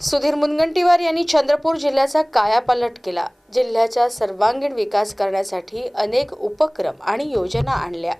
सुधीर मुनगंटीवार यांनी चंद्रपूर जिल्ह्याचा कायापालट केला. जिल्ह्याचा सर्वांगीण विकास करण्यासाठी अनेक उपक्रम आणि योजना आणल्या.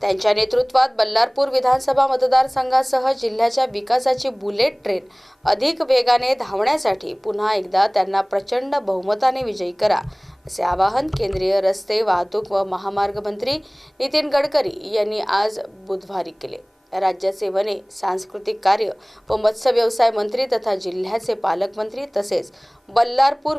त्यांच्या नेतृत्वात बल्लारपूर विधानसभा मतदारसंघासह जिल्ह्याच्या विकासाची बुलेट ट्रेन अधिक वेगाने धावण्यासाठी पुन्हा एकदा त्यांना प्रचंड बहुमताने विजयी करा असे आवाहन केंद्रीय रस्ते वाहतूक व महामार्ग मंत्री नितीन गडकरी यांनी आज बुधवारी केले. राज्याचे वने सांस्कृतिक कार्य व मत्स्य व्यवसाय मंत्री तथा जिल्ह्याचे पालकमंत्री तसेच बल्लारपूर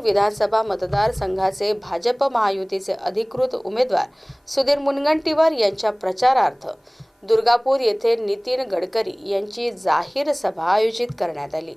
विधानसभा मतदारसंघाचे भाजप महायुतीचे अधिकृत उमेदवार सुधीर मुनगंटीवार यांच्या प्रचारार्थ दुर्गापूर येथे नितीन गडकरी यांची जाहीर सभा आयोजित करण्यात आली.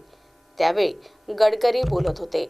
त्यावेळी गडकरी बोलत होते.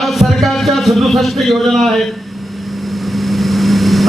सरकारच्या सदुसष्ट योजना आहेत.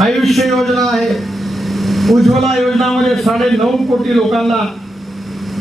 आयुष्य योजना आहे उज्ज्वला योजनामध्ये साडे नऊ कोटी लोकांना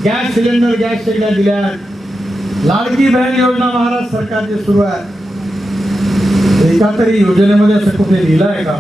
गॅस सिलेंडर गॅस शेगड्या दिल्या आहेत लाडकी बहीण योजना महाराष्ट्र सरकारची सुरू आहे एका तरी योजनेमध्ये असं कुठे लिहिलं आहे का?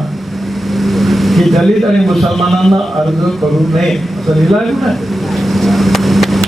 की दलित आणि मुसलमानांना अर्ज करू नये. असं लिहिलं आहे कुठे?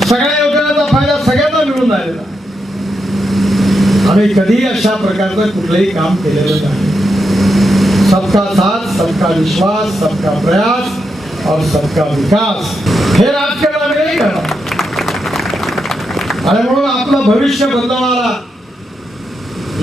सगळ्या योजनेचा फायदा सगळ्यांना मिळून राहिलेला आम्ही कधी अशा प्रकारचं कुठलंही काम केलेलं नाही. सबका साथ सबका विश्वास सबका प्रयास और सबका विकास। हे राजकारण आम्ही नाही करणार आणि म्हणून आपलं भविष्य बदलणारा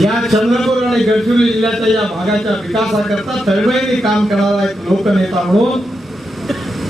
या चंद्रपूर आणि गडचिरोली जिल्ह्याच्या या भागाच्या विकासाकरता तळमळीने काम करणारा एक लोकनेता म्हणून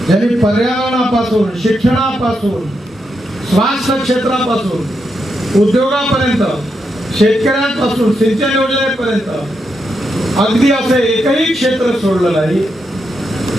ज्यांनी पर्यावरणापासून शिक्षणापासून स्वास्थ्य क्षेत्रापासून उद्योगापर्यंत शेतकऱ्यांपासून सिंचन योजनेपर्यंत अगदी असं एकही क्षेत्र सोडलं नाही.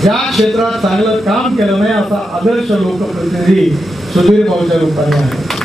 ज्या क्षेत्रात चांगलं काम केलं नाही असा आदर्श लोकप्रतिनिधी सुधीर भाऊच्या रूपाने आहे.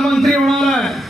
मंत्री होणार आहे.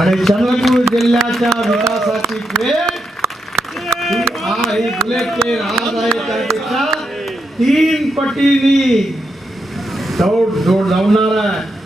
आणि चंद्रपूर जिल्ह्याच्या विकासाची आज आहे त्यापेक्षा तीन पटीनी दौड जोड लावणार आहे.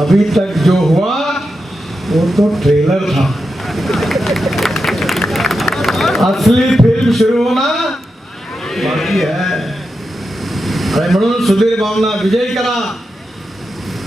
अभी तक जो हुआ वो तो ट्रेलर था. असली फिल्म शुरू होना बाकी है आणि म्हणून सुधीर भावना विजय करा.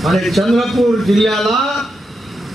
आणि चंद्रपूर जिल्ह्याला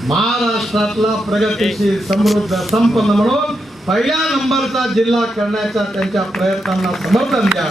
महाराष्ट्रातला प्रगतीशील समृद्ध संपन्न म्हणून पहिल्या नंबरचा जिल्हा करण्याच्या त्यांच्या प्रयत्नांना समर्थन द्या.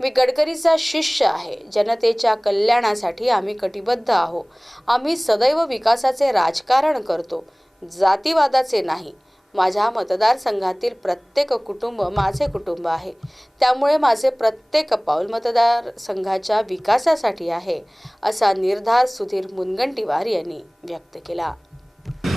मी गडकरीचा शिष्य आहे. जनतेच्या कल्याणासाठी आम्ही कटिबद्ध आहोत. आम्ही सदैव विकासाचे राजकारण करतो. जातीवादाचे नाही. माझ्या मतदारसंघातील प्रत्येक कुटुंब माझे कुटुंब आहे. त्यामुळे माझे प्रत्येक पाऊल मतदारसंघाच्या विकासासाठी आहे असा निर्धार सुधीर मुनगंटीवार यांनी व्यक्त केला.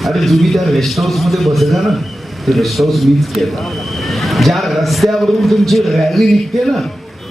अरे तुम्ही त्या रेस्ट हाऊसमध्ये बसला ना ते रेस्ट हाऊस मीच केलं. ज्या रस्त्यावरून तुमची रॅली निघते ना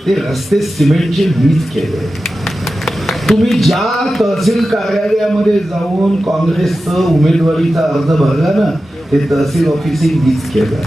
ते रस्ते सिमेंटचे मीच केले. तुम्ही ज्या तहसील कार्यालयामध्ये जाऊन काँग्रेसचं उमेदवारीचा अर्ज भरला ना ते तहसील ऑफिसही मीच केलं.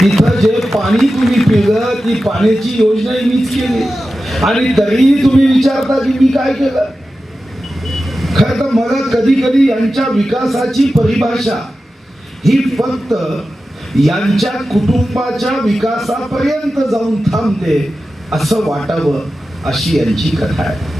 तिथं जे पाणी तुम्ही पिलं ती पाण्याची योजनाही मीच केली. आणि तरीही तुम्ही विचारता की मी काय केलं? खर तर मला कधी कधी यांच्या विकासाची परिभाषा ही फक्त यांच्या कुटुंबाच्या विकासापर्यंत जाऊन थांबते असं वाटावं अशी यांची कथा आहे.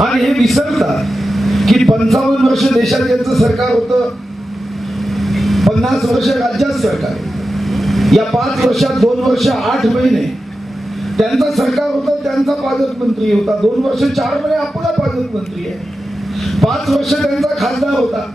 आणि हे विसरतात की पंचावन्न वर्ष देशात यांचं सरकार होतं. पन्नास वर्ष राज्यात सरकार या पाच वर्षात दोन वर्ष आठ महिने त्यांचं सरकार होतं त्यांचा पालकमंत्री होता. दोन वर्ष चार महिने आपला पालकमंत्री आहे. पाच वर्ष त्यांचा खासदार होता.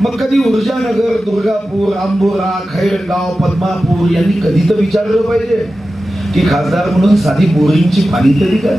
मग कधी ऊर्जानगर दुर्गापूर आंबोरा खैरगाव पद्मापूर यांनी कधी तर विचारलं पाहिजे की खासदार म्हणून साधी बोरिंगची पाणी तरी काय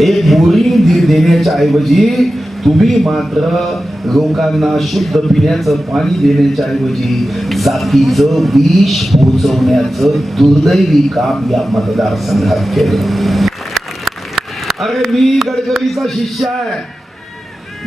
एक बोरिंग देण्याच्या ऐवजी तुम्ही मात्र लोकांना शुद्ध पिण्याचं पाणी देण्याच्या ऐवजी जातीचं विष पोचवण्याचं दुर्दैवी काम या मतदारसंघात केलं. अरे मी गडकरीचा शिष्य आहे.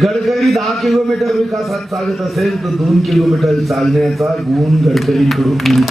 गडकरी दहा किलोमीटर विकासात चालत असेल तर दोन किलोमीटर चालण्याचा गुण गडकरीकडून मी